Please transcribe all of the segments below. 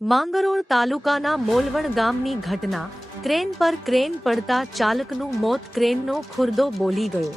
માંગરોળ તાલુકાના મોલવણ ગામની ઘટના. ક્રેન પર ક્રેન પડતા ચાલકનું મોત ક્રેનનો ખુરદો બોલી ગયો.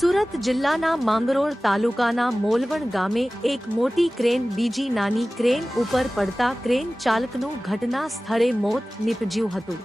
સુરત જિલ્લાના માંગરોળ તાલુકાના મોલવણ ગામે એક મોટી ક્રેન બીજી નાની ક્રેન ઉપર પડતા ક્રેન ચાલકનું ઘટના સ્થળે મોત નીપજ્યું હતું.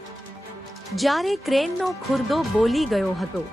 જ્યારે ક્રેનનો ખુરદો બોલી ગયો હતો.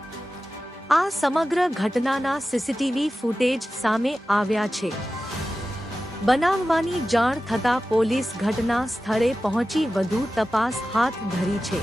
આ સમગ્ર ઘટનાના સીસીટીવી ફૂટેજ સામે આવ્યા છે. બનાવવાની જાણ થતાં પોલીસ ઘટના સ્થળે પહોંચી વધુ તપાસ હાથ ધરી છે.